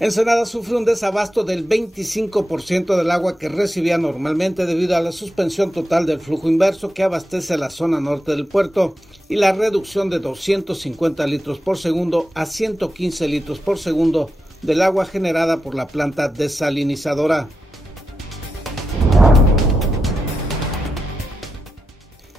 Ensenada sufre un desabasto del 25% del agua que recibía normalmente debido a la suspensión total del flujo inverso que abastece la zona norte del puerto y la reducción de 250 litros por segundo a 115 litros por segundo del agua generada por la planta desalinizadora.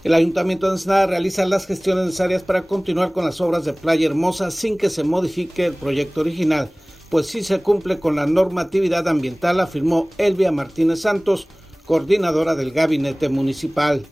El Ayuntamiento de Ensenada realiza las gestiones necesarias para continuar con las obras de Playa Hermosa sin que se modifique el proyecto original pues sí se cumple con la normatividad ambiental, afirmó Elvia Martínez Santos, coordinadora del gabinete municipal.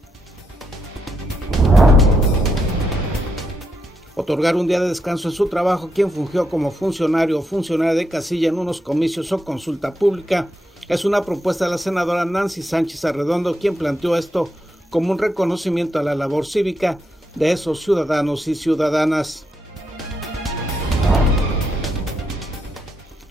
Otorgar un día de descanso en su trabajo quien fungió como funcionario o funcionaria de casilla en unos comicios o consulta pública es una propuesta de la senadora Nancy Sánchez Arredondo, quien planteó esto como un reconocimiento a la labor cívica de esos ciudadanos y ciudadanas.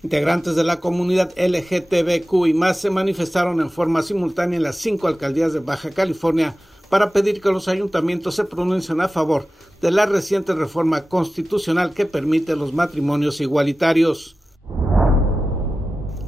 Integrantes de la comunidad LGTBQ y más se manifestaron en forma simultánea en las cinco alcaldías de Baja California para pedir que los ayuntamientos se pronuncien a favor de la reciente reforma constitucional que permite los matrimonios igualitarios.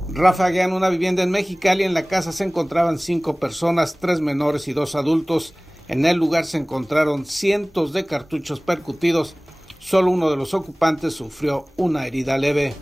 Rafaguean una vivienda en Mexicali. En la casa se encontraban cinco personas, tres menores y dos adultos. En el lugar se encontraron cientos de cartuchos percutidos. Solo uno de los ocupantes sufrió una herida leve.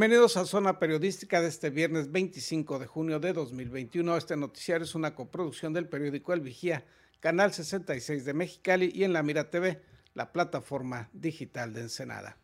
Bienvenidos a Zona Periodística de este viernes 25 de junio de 2021. Este noticiario es una coproducción del periódico El Vigía, Canal 66 de Mexicali y en La Mira TV, la plataforma digital de Ensenada.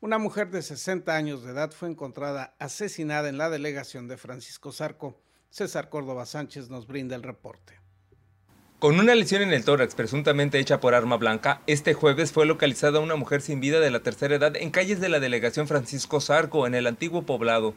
Una mujer de 60 años de edad fue encontrada asesinada en la delegación de Francisco Zarco. César Córdoba Sánchez nos brinda el reporte. Con una lesión en el tórax presuntamente hecha por arma blanca, este jueves fue localizada una mujer sin vida de la tercera edad en calles de la delegación Francisco Zarco, en el antiguo poblado.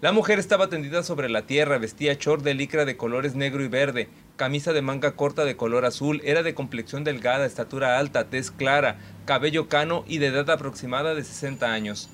La mujer estaba tendida sobre la tierra, vestía short de licra de colores negro y verde, camisa de manga corta de color azul, era de complexión delgada, estatura alta, tez clara, cabello cano y de edad aproximada de 60 años.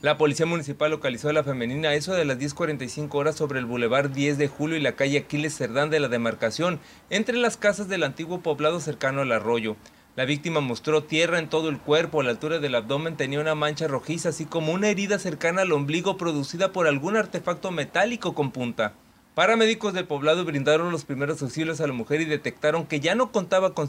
La policía municipal localizó a la femenina eso de las 10.45 horas sobre el bulevar 10 de julio y la calle Aquiles Cerdán de la demarcación, entre las casas del antiguo poblado cercano al arroyo. La víctima mostró tierra en todo el cuerpo, a la altura del abdomen tenía una mancha rojiza, así como una herida cercana al ombligo producida por algún artefacto metálico con punta. Paramédicos del poblado brindaron los primeros auxilios a la mujer y detectaron que ya no contaba con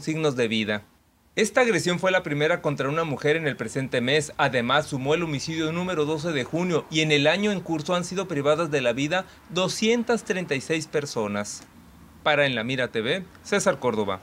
signos de vida. Esta agresión fue la primera contra una mujer en el presente mes, además sumó el homicidio número 12 de junio y en el año en curso han sido privadas de la vida 236 personas. Para En la Mira TV, César Córdoba.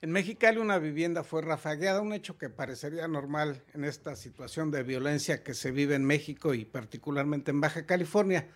En Mexicali una vivienda fue rafagueada, un hecho que parecería normal en esta situación de violencia que se vive en México y particularmente en Baja California.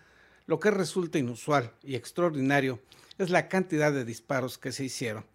Lo que resulta inusual y extraordinario es la cantidad de disparos que se hicieron.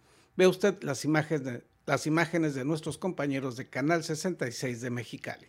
Ve usted las imágenes, de, las imágenes de nuestros compañeros de Canal 66 de Mexicali.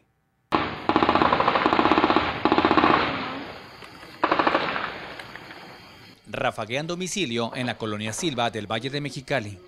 Rafaguean domicilio en la colonia Silva del Valle de Mexicali.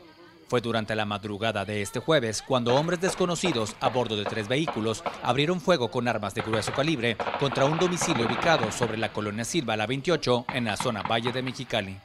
Fue durante la madrugada de este jueves cuando hombres desconocidos a bordo de tres vehículos abrieron fuego con armas de grueso calibre contra un domicilio ubicado sobre la colonia Silva La 28 en la zona Valle de Mexicali.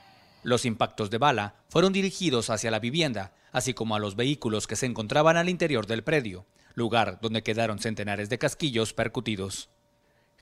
Los impactos de bala fueron dirigidos hacia la vivienda, así como a los vehículos que se encontraban al interior del predio, lugar donde quedaron centenares de casquillos percutidos.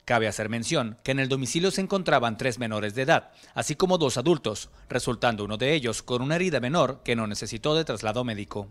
Cabe hacer mención que en el domicilio se encontraban tres menores de edad, así como dos adultos, resultando uno de ellos con una herida menor que no necesitó de traslado médico.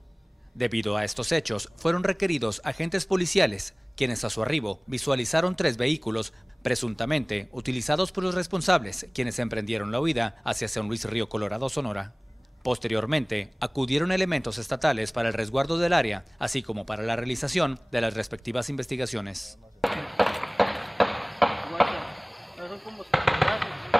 Debido a estos hechos, fueron requeridos agentes policiales, quienes a su arribo visualizaron tres vehículos presuntamente utilizados por los responsables, quienes emprendieron la huida hacia San Luis Río Colorado, Sonora. Posteriormente, acudieron elementos estatales para el resguardo del área, así como para la realización de las respectivas investigaciones.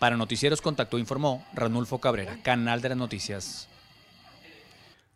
Para Noticieros Contacto informó Ranulfo Cabrera, Canal de las Noticias.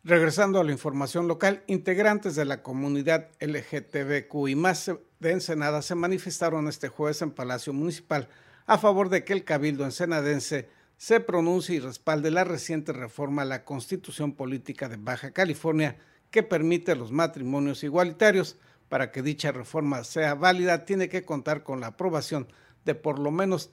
Regresando a la información local, integrantes de la comunidad LGTBQ y más de Ensenada se manifestaron este jueves en Palacio Municipal a favor de que el Cabildo ensenadense se pronuncie y respalde la reciente reforma a la Constitución Política de Baja California que permite los matrimonios igualitarios. Para que dicha reforma sea válida, tiene que contar con la aprobación de por lo menos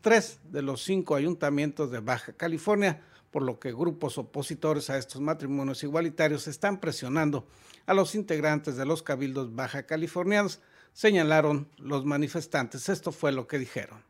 tres de los cinco ayuntamientos de Baja California, por lo que grupos opositores a estos matrimonios igualitarios están presionando a los integrantes de los cabildos baja californianos, señalaron los manifestantes. Esto fue lo que dijeron.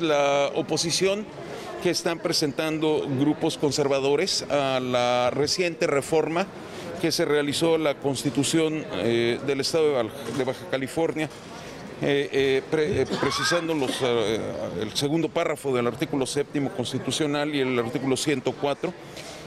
La oposición que están presentando grupos conservadores a la reciente reforma que se realizó la constitución eh, del estado de Baja California eh, eh, precisando los, el segundo párrafo del artículo séptimo constitucional y el artículo 104,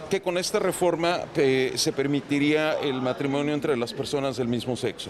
que con esta reforma se permitiría el matrimonio entre las personas del mismo sexo.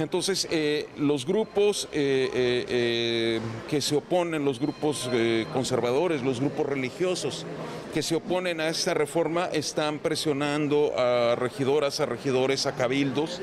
Entonces, eh, los grupos eh, eh, que se oponen, los grupos conservadores, los grupos religiosos que se oponen a esta reforma están presionando a regidoras, a regidores, a cabildos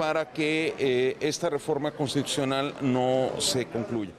para que esta reforma constitucional no se concluya.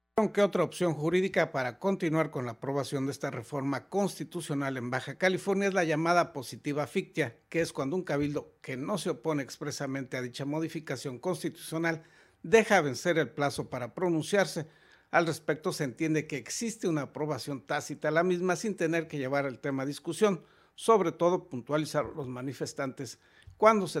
¿Qué otra opción jurídica para continuar con la aprobación de esta reforma constitucional en Baja California es la llamada positiva fictia, que es cuando un cabildo que no se opone expresamente a dicha modificación constitucional deja vencer el plazo para pronunciarse. Al respecto se entiende que existe una aprobación tácita a la misma sin tener que llevar el tema a discusión, sobre todo puntualizar los manifestantes cuando se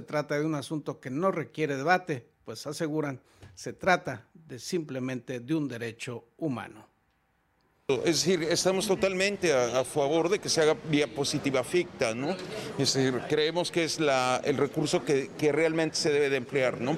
trata de un asunto que no requiere debate, pues aseguran se trata de simplemente de un derecho humano. Es decir, estamos totalmente a, favor de que se haga vía positiva ficta, ¿no? Es decir, creemos que es el recurso que, realmente se debe de emplear, ¿no?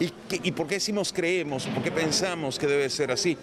¿Y, ¿Y por qué decimos creemos? ¿Por qué pensamos que debe ser así?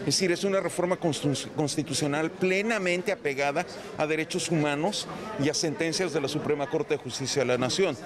Es decir, es una reforma constitucional plenamente apegada a derechos humanos y a sentencias de la Suprema Corte de Justicia de la Nación.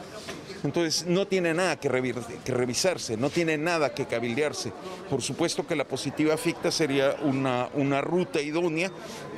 Entonces no tiene nada que, revisarse, no tiene nada que cabildearse. Por supuesto que la positiva ficta sería una, una ruta idónea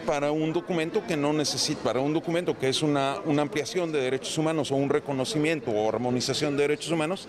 para un documento que no necesita, para un documento que es una, una ampliación de derechos humanos o un reconocimiento o armonización de derechos humanos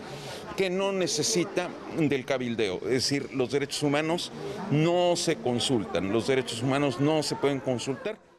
que no necesita del cabildeo. Es decir, los derechos humanos no se consultan, los derechos humanos no se pueden consultar.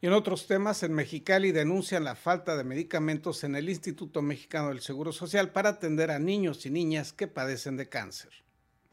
Y en otros temas, en Mexicali denuncian la falta de medicamentos en el Instituto Mexicano del Seguro Social para atender a niños y niñas que padecen de cáncer.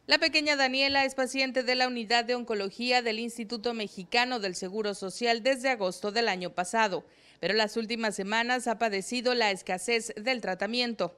La pequeña Daniela es paciente de la unidad de oncología del Instituto Mexicano del Seguro Social desde agosto del año pasado, pero las últimas semanas ha padecido la escasez del tratamiento.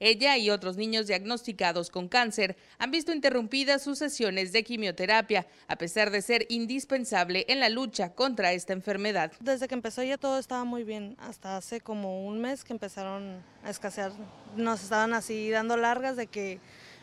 Ella y otros niños diagnosticados con cáncer han visto interrumpidas sus sesiones de quimioterapia, a pesar de ser indispensable en la lucha contra esta enfermedad. Desde que empezó ya todo estaba muy bien, hasta hace como un mes que empezaron a escasear. Nos estaban así dando largas de que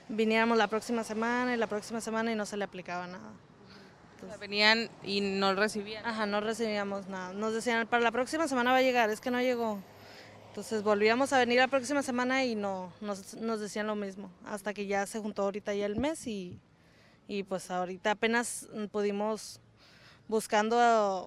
viniéramos la próxima semana y la próxima semana y no se le aplicaba nada. venían y no recibían. Ajá, no recibíamos nada. Nos decían, para la próxima semana va a llegar, es que no llegó. Entonces volvíamos a venir la próxima semana y no nos, nos, decían lo mismo, hasta que ya se juntó ahorita ya el mes y, y pues ahorita apenas pudimos buscando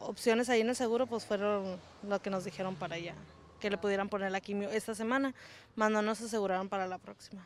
opciones ahí en el seguro, pues fueron lo que nos dijeron para allá, que le pudieran poner la quimio esta semana, más no nos aseguraron para la próxima.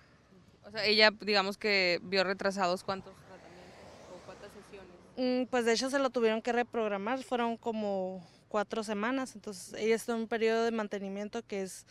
O sea, ella digamos que vio retrasados cuántos tratamientos o cuántas sesiones. Mm, pues de hecho se lo tuvieron que reprogramar, fueron como cuatro semanas. Entonces, ella está en un periodo de mantenimiento que es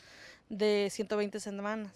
de 120 semanas.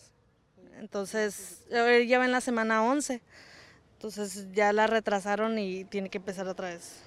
Entonces, ella va en la semana 11. Entonces, ya la retrasaron y tiene que empezar otra vez.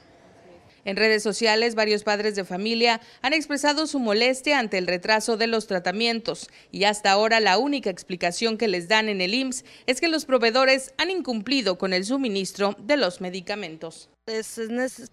En redes sociales, varios padres de familia han expresado su molestia ante el retraso de los tratamientos y hasta ahora la única explicación que les dan en el IMSS es que los proveedores han incumplido con el suministro de los medicamentos. Es,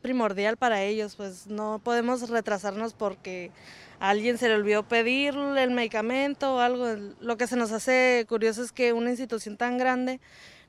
primordial para ellos, pues no podemos retrasarnos porque a alguien se le olvidó pedir el medicamento o algo. Lo que se nos hace curioso es que una institución tan grande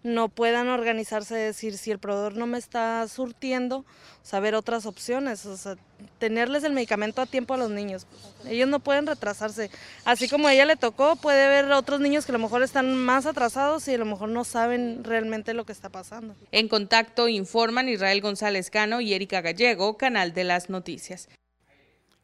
no puedan organizarse, decir, si el proveedor no me está surtiendo, saber otras opciones, o sea, tenerles el medicamento a tiempo a los niños. Ellos no pueden retrasarse. Así como a ella le tocó, puede haber otros niños que a lo mejor están más atrasados y a lo mejor no saben realmente lo que está pasando. En contacto informan Israel González Cano y Erika Gallego, Canal de las Noticias.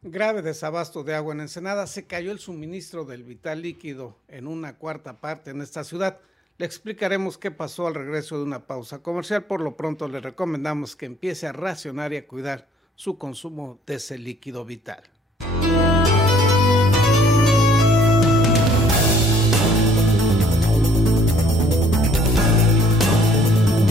Grave desabasto de agua en Ensenada, se cayó el suministro del vital líquido en una cuarta parte en esta ciudad. Le explicaremos qué pasó al regreso de una pausa comercial. Por lo pronto le recomendamos que empiece a racionar y a cuidar su consumo de ese líquido vital.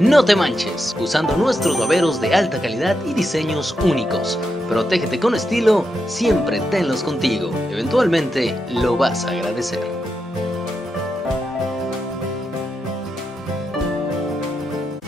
No te manches, usando nuestros baberos de alta calidad y diseños únicos. Protégete con estilo, siempre tenlos contigo. Eventualmente lo vas a agradecer.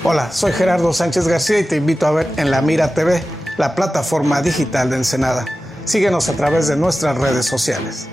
Hola, soy Gerardo Sánchez García y te invito a ver en La Mira TV, la plataforma digital de Ensenada. Síguenos a través de nuestras redes sociales.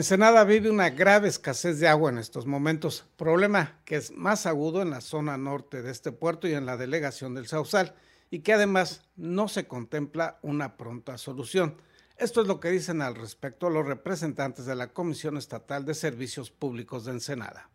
Ensenada vive una grave escasez de agua en estos momentos, problema que es más agudo en la zona norte de este puerto y en la delegación del Sausal, y que además no se contempla una pronta solución. Esto es lo que dicen al respecto los representantes de la Comisión Estatal de Servicios Públicos de Ensenada.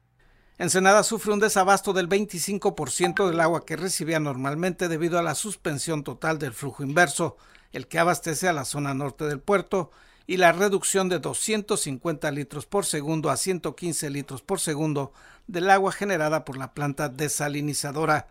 Ensenada sufre un desabasto del 25% del agua que recibía normalmente debido a la suspensión total del flujo inverso, el que abastece a la zona norte del puerto y la reducción de 250 litros por segundo a 115 litros por segundo del agua generada por la planta desalinizadora.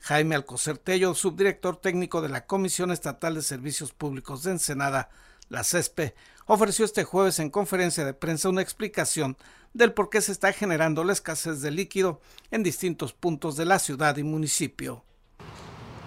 Jaime Alcocer Tello, subdirector técnico de la Comisión Estatal de Servicios Públicos de Ensenada, la CESPE, ofreció este jueves en conferencia de prensa una explicación del por qué se está generando la escasez de líquido en distintos puntos de la ciudad y municipio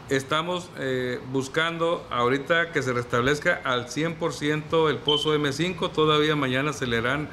estamos eh, buscando ahorita que se restablezca al 100% el pozo M5. Todavía mañana se le harán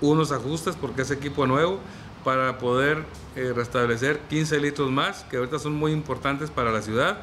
unos ajustes porque es equipo nuevo para poder eh, restablecer 15 litros más, que ahorita son muy importantes para la ciudad,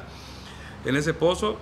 en ese pozo.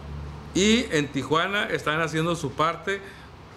Y en Tijuana están haciendo su parte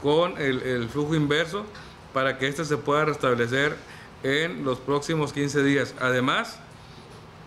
con el, el flujo inverso para que este se pueda restablecer en los próximos 15 días. Además,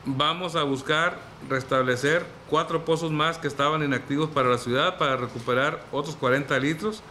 vamos a buscar restablecer cuatro pozos más que estaban inactivos para la ciudad para recuperar otros 40 litros.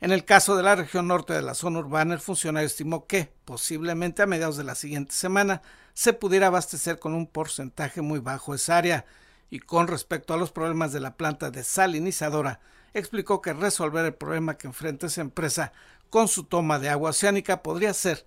En el caso de la región norte de la zona urbana, el funcionario estimó que, posiblemente a mediados de la siguiente semana, se pudiera abastecer con un porcentaje muy bajo esa área. Y con respecto a los problemas de la planta desalinizadora, explicó que resolver el problema que enfrenta esa empresa con su toma de agua oceánica podría ser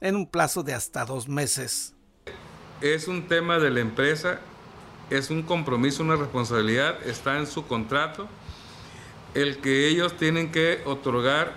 en un plazo de hasta dos meses es un tema de la empresa, es un compromiso, una responsabilidad, está en su contrato, el que ellos tienen que otorgar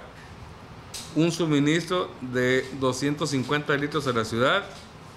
un suministro de 250 litros a la ciudad,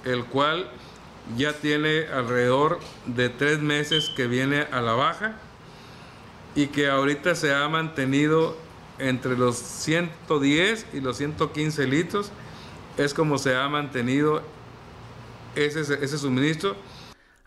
el cual ya tiene alrededor de tres meses que viene a la baja y que ahorita se ha mantenido entre los 110 y los 115 litros, es como se ha mantenido ese, ese suministro.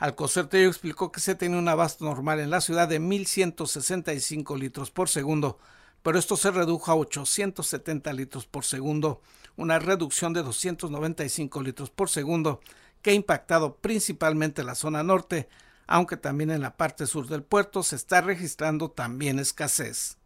Alcocer Tello explicó que se tiene un abasto normal en la ciudad de 1.165 litros por segundo, pero esto se redujo a 870 litros por segundo, una reducción de 295 litros por segundo que ha impactado principalmente la zona norte, aunque también en la parte sur del puerto se está registrando también escasez.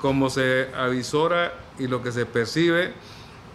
Como se avisora y lo que se percibe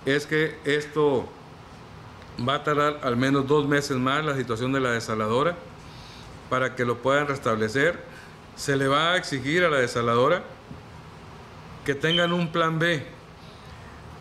es que esto va a tardar al menos dos meses más la situación de la desaladora para que lo puedan restablecer. Se le va a exigir a la desaladora que tengan un plan B,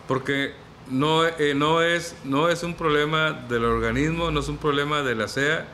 porque no, eh, no, es, no es un problema del organismo, no es un problema de la CEA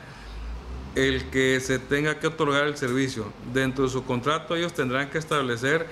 el que se tenga que otorgar el servicio. Dentro de su contrato ellos tendrán que establecer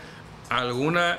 alguna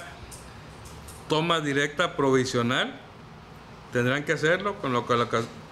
toma directa provisional, tendrán que hacerlo con,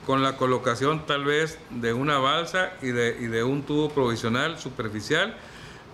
con la colocación tal vez de una balsa y de, y de un tubo provisional superficial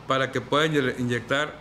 para que puedan inyectar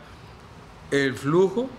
el flujo,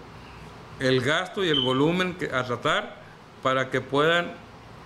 el gasto y el volumen a tratar para que puedan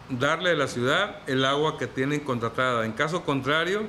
darle a la ciudad el agua que tienen contratada. En caso contrario,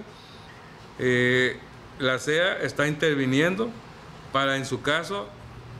eh, la CEA está interviniendo para, en su caso,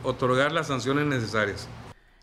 otorgar las sanciones necesarias.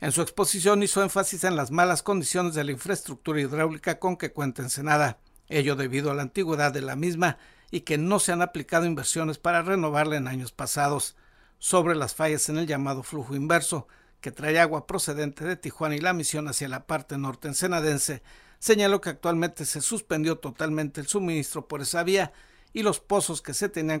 En su exposición hizo énfasis en las malas condiciones de la infraestructura hidráulica con que cuenta Ensenada, ello debido a la antigüedad de la misma y que no se han aplicado inversiones para renovarla en años pasados sobre las fallas en el llamado flujo inverso, que trae agua procedente de Tijuana y la misión hacia la parte norte ensenadense, señaló que actualmente se suspendió totalmente el suministro por esa vía y los pozos que se tenían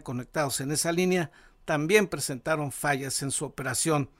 conectados en esa línea también presentaron fallas en su operación.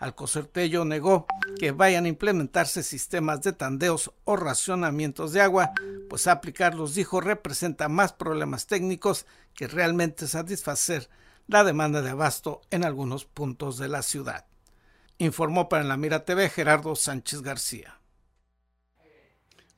Alcocertello negó que vayan a implementarse sistemas de tandeos o racionamientos de agua, pues aplicarlos, dijo, representa más problemas técnicos que realmente satisfacer la demanda de abasto en algunos puntos de la ciudad. Informó para la Mira TV Gerardo Sánchez García.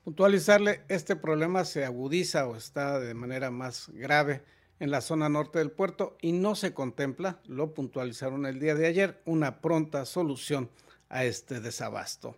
Puntualizarle, este problema se agudiza o está de manera más grave en la zona norte del puerto y no se contempla, lo puntualizaron el día de ayer, una pronta solución a este desabasto.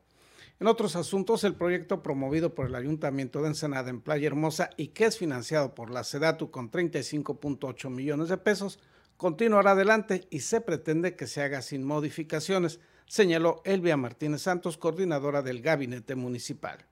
En otros asuntos, el proyecto promovido por el Ayuntamiento de Ensenada en Playa Hermosa y que es financiado por la SEDATU con 35.8 millones de pesos, continuará adelante y se pretende que se haga sin modificaciones, señaló Elvia Martínez Santos, coordinadora del gabinete municipal.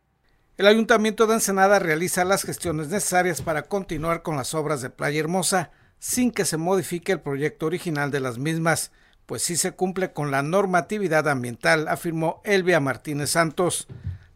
El Ayuntamiento de Ensenada realiza las gestiones necesarias para continuar con las obras de Playa Hermosa sin que se modifique el proyecto original de las mismas, pues sí se cumple con la normatividad ambiental, afirmó Elvia Martínez Santos.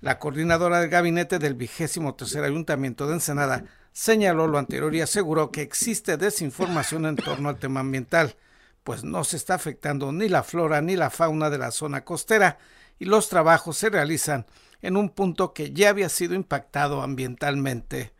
La coordinadora del gabinete del vigésimo tercer Ayuntamiento de Ensenada señaló lo anterior y aseguró que existe desinformación en torno al tema ambiental, pues no se está afectando ni la flora ni la fauna de la zona costera y los trabajos se realizan en un punto que ya había sido impactado ambientalmente.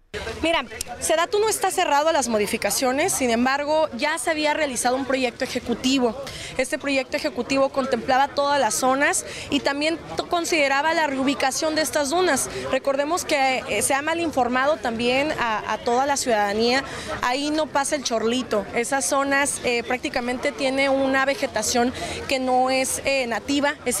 Mira, Sedatu no está cerrado a las modificaciones, sin embargo, ya se había realizado un proyecto ejecutivo. Este proyecto ejecutivo contemplaba todas las zonas y también consideraba la reubicación de estas dunas. Recordemos que eh, se ha mal informado también a, toda la ciudadanía. Ahí no pasa el chorlito. Esas zonas eh, prácticamente tiene una vegetación que no es eh, nativa, es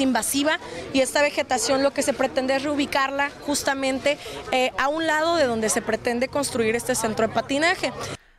invasiva y esta vegetación lo que se pretende es reubicarla justamente a un lado de donde se pretende pretende construir este centro de patinaje.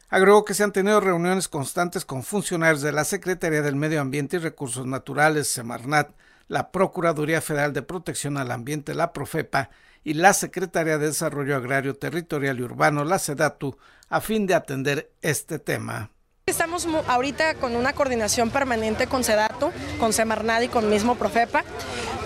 Agregó que se han tenido reuniones constantes con funcionarios de la Secretaría del Medio Ambiente y Recursos Naturales, Semarnat, la Procuraduría Federal de Protección al Ambiente, la Profepa, y la Secretaría de Desarrollo Agrario Territorial y Urbano, la SEDATU, a fin de atender este tema. Estamos ahorita con una coordinación permanente con SEDATU, con Semarnat y con mismo Profepa.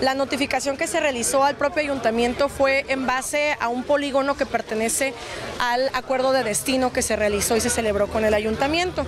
La notificación que se realizó al propio ayuntamiento fue en base a un polígono que pertenece al acuerdo de destino que se realizó y se celebró con el ayuntamiento.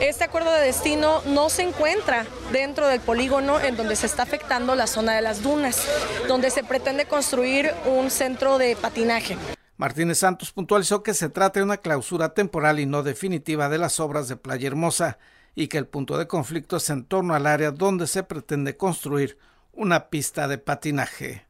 Este acuerdo de destino no se encuentra dentro del polígono en donde se está afectando la zona de las dunas, donde se pretende construir un centro de patinaje. Martínez Santos puntualizó que se trata de una clausura temporal y no definitiva de las obras de Playa Hermosa y que el punto de conflicto es en torno al área donde se pretende construir una pista de patinaje.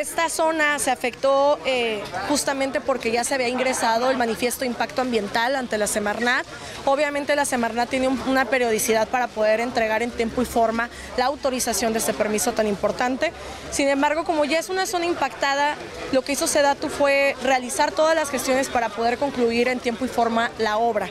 Esta zona se afectó eh, justamente porque ya se había ingresado el manifiesto impacto ambiental ante la Semarnat. Obviamente la Semarnat tiene una periodicidad para poder entregar en tiempo y forma la autorización de este permiso tan importante. Sin embargo, como ya es una zona impactada, lo que hizo Sedatu fue realizar todas las gestiones para poder concluir en tiempo y forma la obra.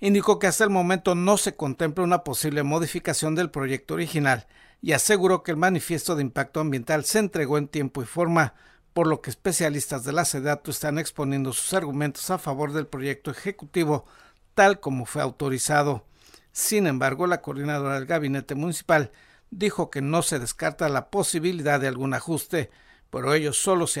Indicó que hasta el momento no se contempla una posible modificación del proyecto original y aseguró que el manifiesto de impacto ambiental se entregó en tiempo y forma, por lo que especialistas de la SEDATU están exponiendo sus argumentos a favor del proyecto ejecutivo tal como fue autorizado. Sin embargo, la coordinadora del gabinete municipal dijo que no se descarta la posibilidad de algún ajuste, pero ello solo se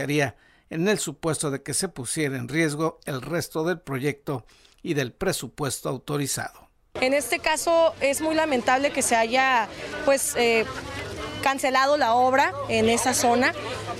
haría en el supuesto de que se pusiera en riesgo el resto del proyecto y del presupuesto autorizado. En este caso es muy lamentable que se haya pues eh, cancelado la obra en esa zona.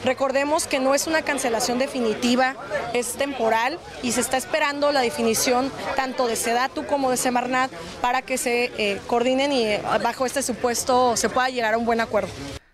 Recordemos que no es una cancelación definitiva, es temporal y se está esperando la definición tanto de Sedatu como de Semarnat para que se eh, coordinen y eh, bajo este supuesto se pueda llegar a un buen acuerdo.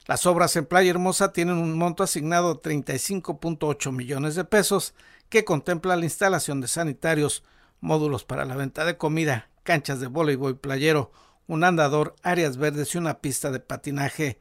Las obras en Playa Hermosa tienen un monto asignado de 35.8 millones de pesos que contempla la instalación de sanitarios, módulos para la venta de comida, canchas de voleibol playero, un andador, áreas verdes y una pista de patinaje.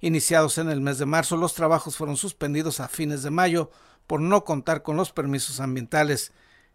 Iniciados en el mes de marzo, los trabajos fueron suspendidos a fines de mayo por no contar con los permisos ambientales.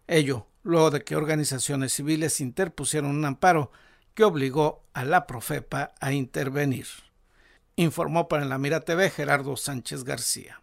Ello luego de que organizaciones civiles interpusieron un amparo que obligó a la Profepa a intervenir. Informó para la Mira TV Gerardo Sánchez García.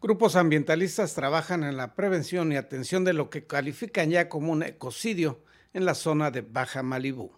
Grupos ambientalistas trabajan en la prevención y atención de lo que califican ya como un ecocidio en la zona de Baja Malibú.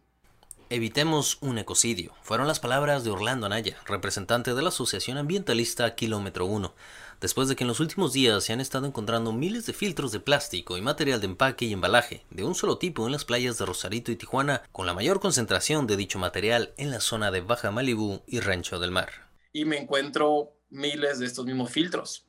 Evitemos un ecocidio, fueron las palabras de Orlando Anaya, representante de la Asociación Ambientalista Kilómetro 1, después de que en los últimos días se han estado encontrando miles de filtros de plástico y material de empaque y embalaje de un solo tipo en las playas de Rosarito y Tijuana, con la mayor concentración de dicho material en la zona de Baja Malibú y Rancho del Mar. Y me encuentro miles de estos mismos filtros.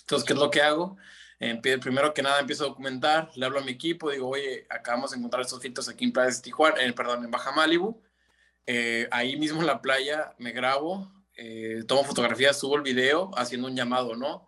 Entonces, ¿qué es lo que hago? Primero que nada empiezo a documentar, le hablo a mi equipo, digo, oye, acabamos de encontrar estos filtros aquí en Playa de Tijuana, eh, perdón, en Baja Malibu. Eh, ahí mismo en la playa me grabo, eh, tomo fotografías, subo el video haciendo un llamado, ¿no?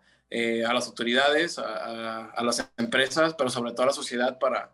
a las autoridades, a, a, las empresas, pero sobre todo a la sociedad para,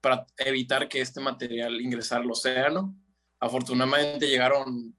para evitar que este material ingresara al océano. Afortunadamente llegaron,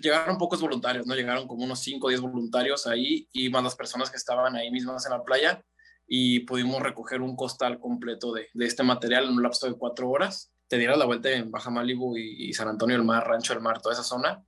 llegaron pocos voluntarios, ¿no? Llegaron como unos 5 o 10 voluntarios ahí y más las personas que estaban ahí mismas en la playa y pudimos recoger un costal completo de, de este material en un lapso de cuatro horas. Te dieras la vuelta en Baja Malibu y, San Antonio del Mar, Rancho del Mar, toda esa zona,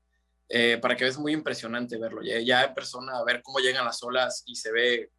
eh, para que veas muy impresionante verlo. Ya, ya en persona, ver cómo llegan las olas y se ve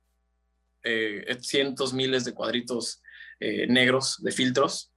eh, cientos, miles de cuadritos eh, negros de filtros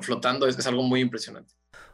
flotando, es algo muy impresionante.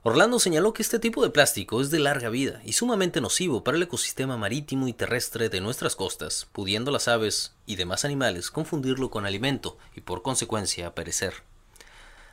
Orlando señaló que este tipo de plástico es de larga vida y sumamente nocivo para el ecosistema marítimo y terrestre de nuestras costas, pudiendo las aves y demás animales confundirlo con alimento y por consecuencia perecer.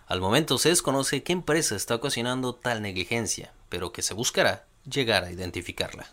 Al momento se desconoce qué empresa está ocasionando tal negligencia, pero que se buscará llegar a identificarla.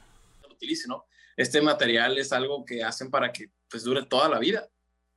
Este material es algo que hacen para que pues, dure toda la vida.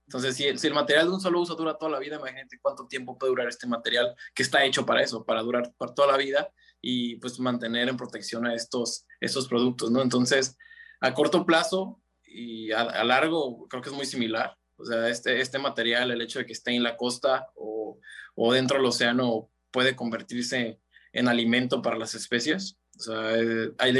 Entonces, si, el material de un solo uso dura toda la vida, imagínate cuánto tiempo puede durar este material que está hecho para eso, para durar por toda la vida y pues mantener en protección a estos, estos productos, ¿no? Entonces, a corto plazo y a, largo, creo que es muy similar. O sea, este, este material, el hecho de que esté en la costa o, o dentro del océano, puede convertirse en alimento para las especies o eh, de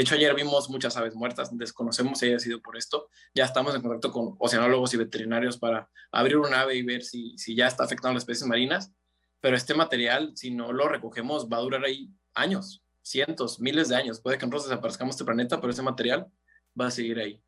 hecho ayer vimos muchas aves muertas, desconocemos si haya sido por esto. Ya estamos en contacto con oceanólogos y veterinarios para abrir un ave y ver si, si ya está afectando a las especies marinas. Pero este material, si no lo recogemos, va a durar ahí años, cientos, miles de años. Puede que nosotros desaparezcamos este planeta, pero ese material va a seguir ahí.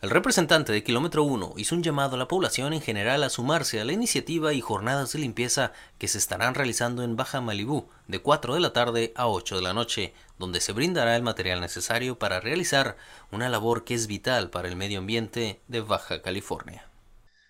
El representante de Kilómetro 1 hizo un llamado a la población en general a sumarse a la iniciativa y jornadas de limpieza que se estarán realizando en Baja Malibú de 4 de la tarde a 8 de la noche, donde se brindará el material necesario para realizar una labor que es vital para el medio ambiente de Baja California.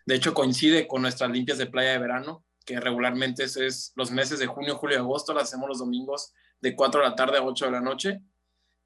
De hecho, coincide con nuestras limpias de playa de verano, que regularmente es, los meses de junio, julio y agosto, las hacemos los domingos de 4 de la tarde a 8 de la noche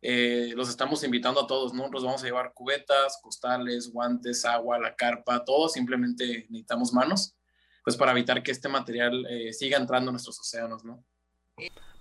eh, los estamos invitando a todos, ¿no? Nos vamos a llevar cubetas, costales, guantes, agua, la carpa, todo, simplemente necesitamos manos, pues para evitar que este material eh, siga entrando a nuestros océanos, ¿no?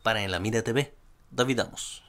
Para En la Mira TV, David Amos.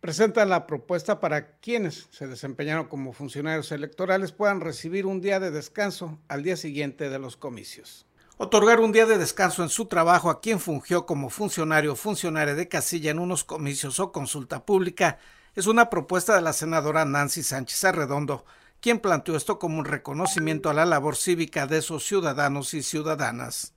Presentan la propuesta para quienes se desempeñaron como funcionarios electorales puedan recibir un día de descanso al día siguiente de los comicios. Otorgar un día de descanso en su trabajo a quien fungió como funcionario o funcionaria de casilla en unos comicios o consulta pública es una propuesta de la senadora Nancy Sánchez Arredondo, quien planteó esto como un reconocimiento a la labor cívica de esos ciudadanos y ciudadanas.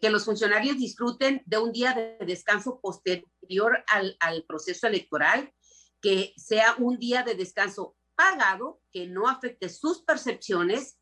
Que los funcionarios disfruten de un día de descanso posterior al, proceso electoral, que sea un día de descanso pagado, que no afecte sus percepciones,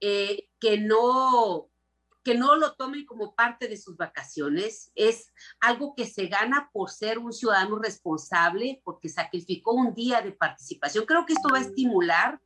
eh, que no que no lo tomen como parte de sus vacaciones, es algo que se gana por ser un ciudadano responsable, porque sacrificó un día de participación. Creo que esto va a estimular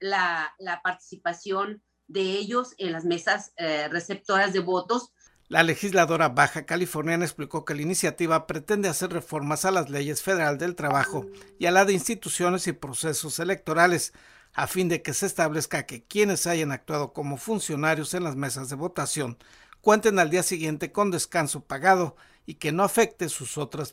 la, participación de ellos en las mesas eh, receptoras de votos. La legisladora baja californiana explicó que la iniciativa pretende hacer reformas a las leyes federal del trabajo y a la de instituciones y procesos electorales, a fin de que se establezca que quienes hayan actuado como funcionarios en las mesas de votación cuenten al día siguiente con descanso pagado y que no afecte sus otras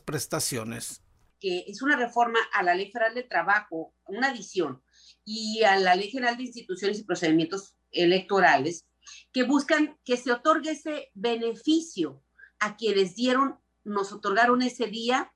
prestaciones. Que es una reforma a la Ley Federal de Trabajo, una adición, y a la Ley General de Instituciones y Procedimientos Electorales, que buscan que se otorgue ese beneficio a quienes dieron, nos otorgaron ese día,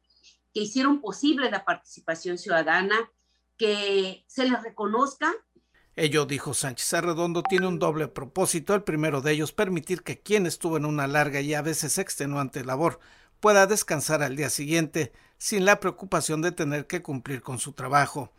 que hicieron posible la participación ciudadana, que se les reconozca. Ello, dijo Sánchez Arredondo, tiene un doble propósito. El primero de ellos, permitir que quien estuvo en una larga y a veces extenuante labor pueda descansar al día siguiente sin la preocupación de tener que cumplir con su trabajo.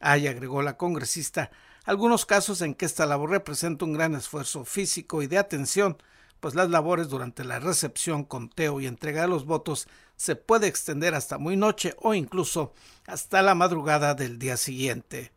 Hay, agregó la congresista, algunos casos en que esta labor representa un gran esfuerzo físico y de atención, pues las labores durante la recepción, conteo y entrega de los votos se puede extender hasta muy noche o incluso hasta la madrugada del día siguiente.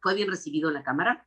Fue bien recibido en la Cámara.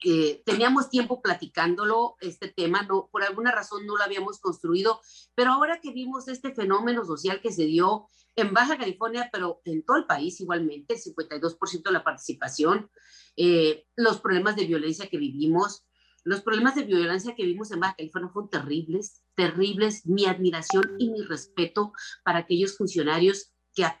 Eh, teníamos tiempo platicándolo, este tema, no, por alguna razón no lo habíamos construido, pero ahora que vimos este fenómeno social que se dio en Baja California, pero en todo el país igualmente, el 52% de la participación, eh, los problemas de violencia que vivimos, los problemas de violencia que vimos en Baja California fueron terribles, terribles. Mi admiración y mi respeto para aquellos funcionarios que a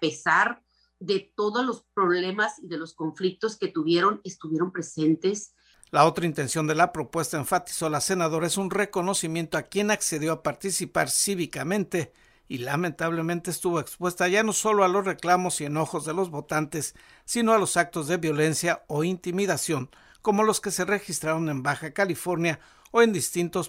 pesar de todos los problemas y de los conflictos que tuvieron, estuvieron presentes. La otra intención de la propuesta, enfatizó la senadora, es un reconocimiento a quien accedió a participar cívicamente y lamentablemente estuvo expuesta ya no solo a los reclamos y enojos de los votantes, sino a los actos de violencia o intimidación como los que se registraron en Baja California o en distintos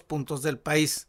puntos del país.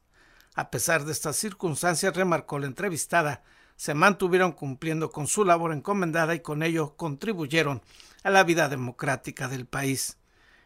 A pesar de estas circunstancias, remarcó la entrevistada, se mantuvieron cumpliendo con su labor encomendada y con ello contribuyeron a la vida democrática del país.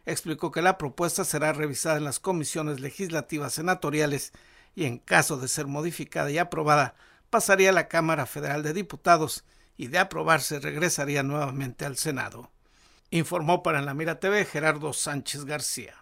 Explicó que la propuesta será revisada en las comisiones legislativas senatoriales y en caso de ser modificada y aprobada, pasaría a la Cámara Federal de Diputados y de aprobarse regresaría nuevamente al Senado. Informó para la Mira TV Gerardo Sánchez García.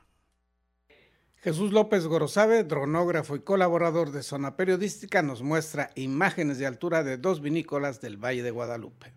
Jesús López Gorosabe, dronógrafo y colaborador de Zona Periodística, nos muestra imágenes de altura de dos vinícolas del Valle de Guadalupe.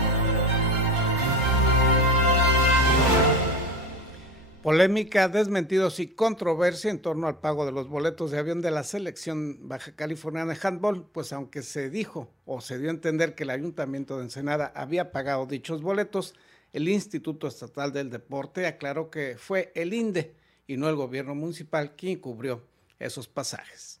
Polémica, desmentidos y controversia en torno al pago de los boletos de avión de la selección baja californiana de handball, pues aunque se dijo o se dio a entender que el ayuntamiento de Ensenada había pagado dichos boletos, el Instituto Estatal del Deporte aclaró que fue el INDE y no el gobierno municipal quien cubrió esos pasajes.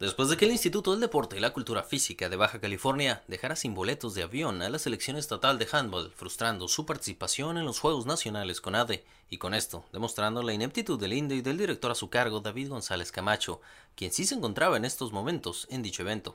Después de que el Instituto del Deporte y la Cultura Física de Baja California dejara sin boletos de avión a la selección estatal de handball, frustrando su participación en los Juegos Nacionales con ADE, y con esto demostrando la ineptitud del INDE y del director a su cargo, David González Camacho, quien sí se encontraba en estos momentos en dicho evento.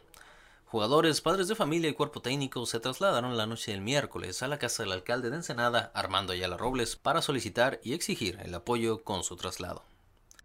Jugadores, padres de familia y cuerpo técnico se trasladaron la noche del miércoles a la casa del alcalde de Ensenada, Armando Ayala Robles, para solicitar y exigir el apoyo con su traslado.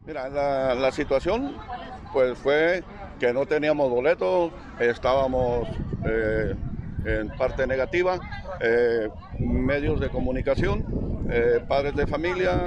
Mira, la, situación pues fue que no teníamos boletos, estábamos eh, en parte negativa, eh, medios de comunicación, eh, padres de familia,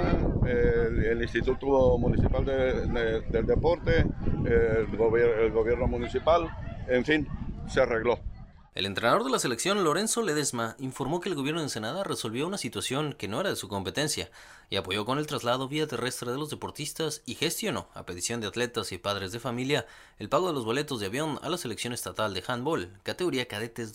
el Instituto Municipal del Deporte, el gobierno municipal, en fin, se arregló. El entrenador de la selección, Lorenzo Ledesma, informó que el gobierno de Ensenada resolvió una situación que no era de su competencia y apoyó con el traslado vía terrestre de los deportistas y gestionó, a petición de atletas y padres de familia, el pago de los boletos de avión a la selección estatal de handball, categoría cadetes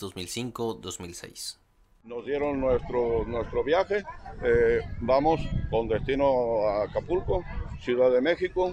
2005-2006. Nos dieron nuestro, nuestro viaje, eh, vamos con destino a Acapulco, Ciudad de México,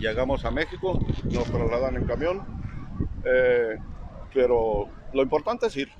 llegamos a México, nos trasladan en camión. Eh, pero lo importante es ir.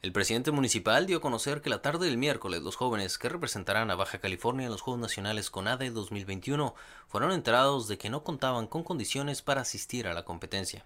El presidente municipal dio a conocer que la tarde del miércoles los jóvenes que representarán a Baja California en los Juegos Nacionales CONADE 2021 fueron enterados de que no contaban con condiciones para asistir a la competencia.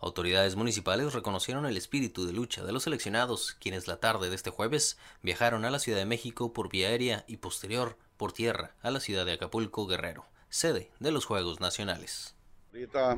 Autoridades municipales reconocieron el espíritu de lucha de los seleccionados, quienes la tarde de este jueves viajaron a la Ciudad de México por vía aérea y posterior por tierra a la ciudad de Acapulco Guerrero, sede de los Juegos Nacionales. Ahorita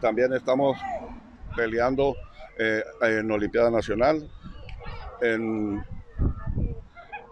también estamos peleando eh, en Olimpiada Nacional. En,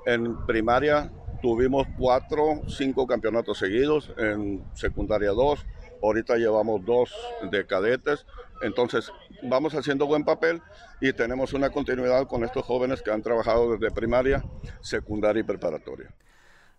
en primaria tuvimos cuatro, cinco campeonatos seguidos, en secundaria dos, ahorita llevamos dos de cadetes, entonces vamos haciendo buen papel y tenemos una continuidad con estos jóvenes que han trabajado desde primaria, secundaria y preparatoria.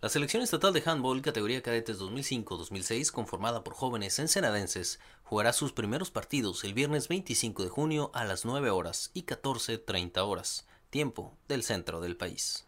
La selección estatal de handball categoría cadetes 2005-2006, conformada por jóvenes ensenadenses, jugará sus primeros partidos el viernes 25 de junio a las 9 horas y 14.30 horas, tiempo del centro del país.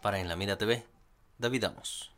Para En la Mira TV, David Amos.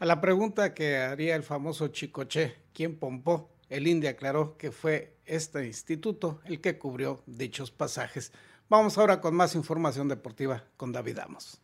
A la pregunta que haría el famoso Chicoche, ¿quién pompó? El INDE aclaró que fue este instituto el que cubrió dichos pasajes. Vamos ahora con más información deportiva con David Amos.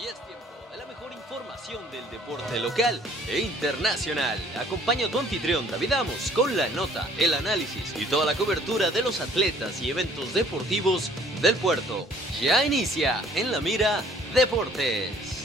Y es tiempo de la mejor información del deporte local e internacional. Acompaña a tu anfitrión David Amos con la nota, el análisis y toda la cobertura de los atletas y eventos deportivos del puerto. Ya inicia en la mira Deportes.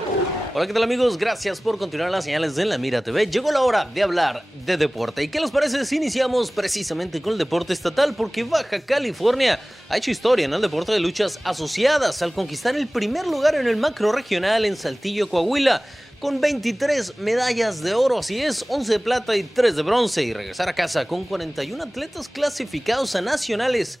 Hola, ¿qué tal amigos? Gracias por continuar las señales de La Mira TV. Llegó la hora de hablar de deporte. ¿Y qué les parece si iniciamos precisamente con el deporte estatal? Porque Baja California ha hecho historia en el deporte de luchas asociadas al conquistar el primer lugar en el macro regional en Saltillo, Coahuila con 23 medallas de oro, así es, 11 de plata y 3 de bronce, y regresar a casa con 41 atletas clasificados a nacionales.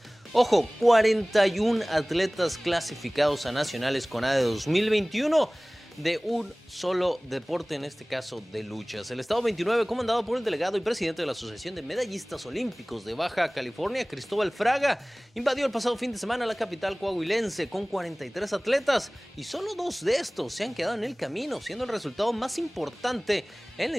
Ojo, 41 atletas clasificados a nacionales con ADE 2021 de un solo deporte, en este caso de luchas. El Estado 29, comandado por el delegado y presidente de la Asociación de Medallistas Olímpicos de Baja California, Cristóbal Fraga, invadió el pasado fin de semana la capital coahuilense con 43 atletas y solo dos de estos se han quedado en el camino, siendo el resultado más importante en la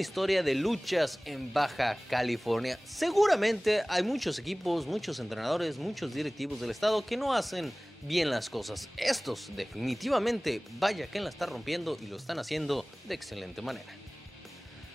historia de luchas en Baja California. Seguramente hay muchos equipos, muchos entrenadores, muchos directivos del Estado que no hacen bien las cosas. Estos definitivamente, vaya que la está rompiendo y lo están haciendo de excelente manera.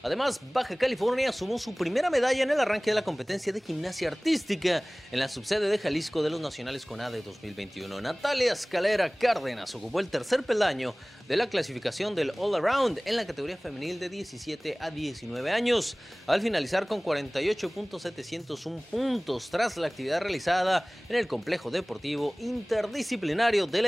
Además, Baja California sumó su primera medalla en el arranque de la competencia de gimnasia artística en la subsede de Jalisco de los Nacionales CONADE 2021. Natalia Escalera Cárdenas ocupó el tercer peldaño de la clasificación del All Around en la categoría femenil de 17 a 19 años, al finalizar con 48.701 puntos tras la actividad realizada en el complejo deportivo interdisciplinario de la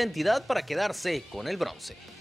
entidad para quedarse con el bronce.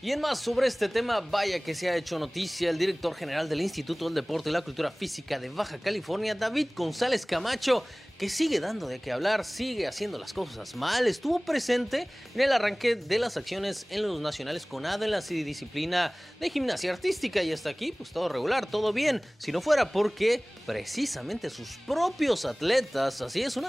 Y en más sobre este tema, vaya que se ha hecho noticia el director general del Instituto del Deporte y la Cultura Física de Baja California, David González Camacho, que sigue dando de qué hablar, sigue haciendo las cosas mal. Estuvo presente en el arranque de las acciones en los nacionales con Adelas y disciplina de gimnasia artística y hasta aquí, pues todo regular, todo bien. Si no fuera porque precisamente sus propios atletas, así es, una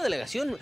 delegación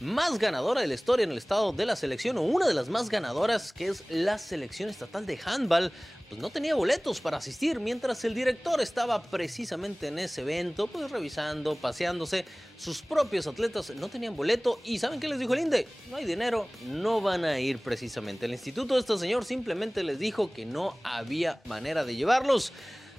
más ganadora de la historia en el estado de la selección, o una de las más ganadoras, que es la selección estatal de handball, pues no tenía boletos para asistir, mientras el director estaba precisamente en ese evento, pues revisando, paseándose. Sus propios atletas no tenían boleto y ¿saben qué les dijo el INDE? No hay dinero, no van a ir precisamente. El instituto de este señor simplemente les dijo que no había manera de llevarlos.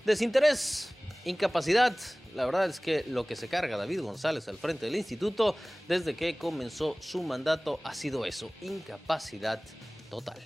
Desinterés, incapacidad, la verdad es que lo que se carga David González al frente del instituto desde que comenzó su mandato ha sido eso, incapacidad total.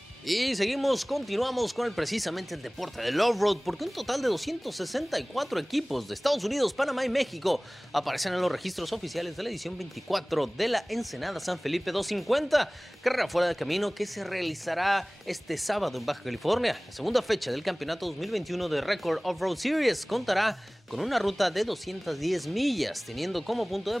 Y seguimos, continuamos con el precisamente el deporte del off-road, porque un total de 264 equipos de Estados Unidos, Panamá y México aparecen en los registros oficiales de la edición 24 de la Ensenada San Felipe 250, carrera fuera de camino que se realizará este sábado en Baja California. La segunda fecha del campeonato 2021 de Record Off-Road Series contará con una ruta de 210 millas, teniendo como punto de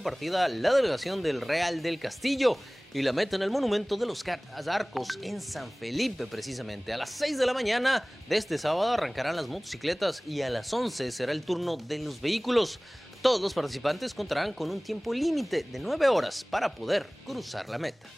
partida la delegación del Real del Castillo y la meta en el monumento de los Arcos en San Felipe precisamente. A las 6 de la mañana de este sábado arrancarán las motocicletas y a las 11 será el turno de los vehículos. Todos los participantes contarán con un tiempo límite de 9 horas para poder cruzar la meta.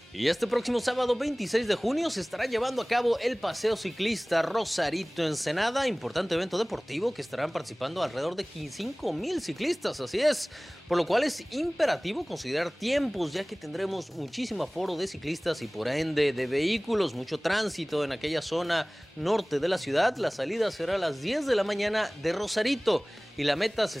Y este próximo sábado 26 de junio se estará llevando a cabo el Paseo Ciclista Rosarito Ensenada, importante evento deportivo que estarán participando alrededor de 5 mil ciclistas, así es, por lo cual es imperativo considerar tiempos ya que tendremos muchísimo aforo de ciclistas y por ende de vehículos, mucho tránsito en aquella zona norte de la ciudad. La salida será a las 10 de la mañana de Rosarito y la meta se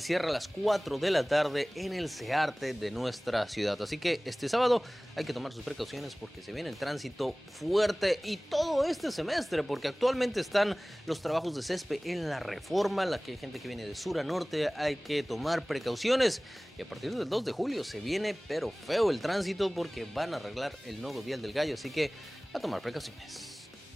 cierra a las 4 de la tarde en el Cearte de nuestra ciudad. Así que este sábado hay que tomar sus precauciones porque se viene el tránsito fuerte y todo este semestre porque actualmente están los trabajos de césped en la reforma, la que hay gente que viene de sur a norte, hay que tomar precauciones y a partir del 2 de julio se viene pero feo el tránsito porque van a arreglar el nodo vial del gallo, así que a tomar precauciones.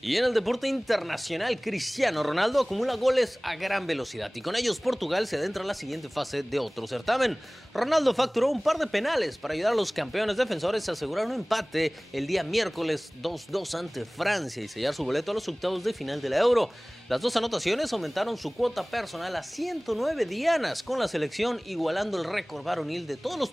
Y en el deporte internacional, Cristiano Ronaldo acumula goles a gran velocidad y con ellos Portugal se adentra a la siguiente fase de otro certamen. Ronaldo facturó un par de penales para ayudar a los campeones defensores a asegurar un empate el día miércoles 2-2 ante Francia y sellar su boleto a los octavos de final de la Euro. Las dos anotaciones aumentaron su cuota personal a 109 dianas con la selección igualando el récord varonil de todos los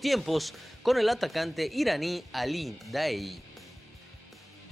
tiempos con el atacante iraní Ali Daei.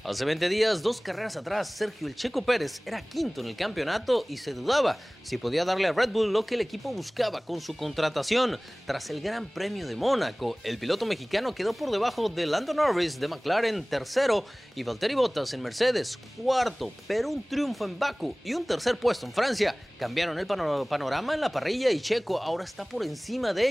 Hace 20 días, dos carreras atrás, Sergio El Checo Pérez era quinto en el campeonato y se dudaba si podía darle a Red Bull lo que el equipo buscaba con su contratación. Tras el Gran Premio de Mónaco, el piloto mexicano quedó por debajo de Lando Norris de McLaren tercero y Valtteri Bottas en Mercedes cuarto, pero un triunfo en Baku y un tercer puesto en Francia cambiaron el panorama en la parrilla y Checo ahora está por encima de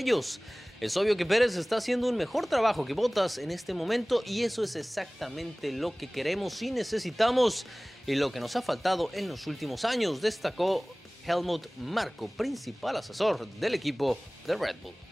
ellos. Es obvio que Pérez está haciendo un mejor trabajo que Bottas en este momento y eso es exactamente lo que queremos y necesitamos y lo que nos ha faltado en los últimos años, destacó Helmut Marco, principal asesor del equipo de Red Bull.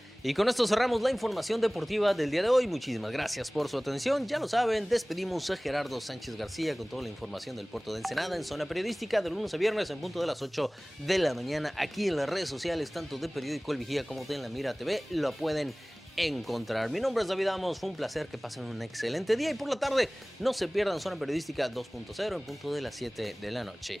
Y con esto cerramos la información deportiva del día de hoy. Muchísimas gracias por su atención. Ya lo saben, despedimos a Gerardo Sánchez García con toda la información del puerto de Ensenada en zona periodística de lunes a viernes en punto de las 8 de la mañana aquí en las redes sociales, tanto de Periódico El Vigía como de La Mira TV. Lo pueden encontrar. Mi nombre es David Amos, fue un placer que pasen un excelente día y por la tarde no se pierdan Zona Periodística 2.0 en punto de las 7 de la noche.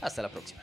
Hasta la próxima.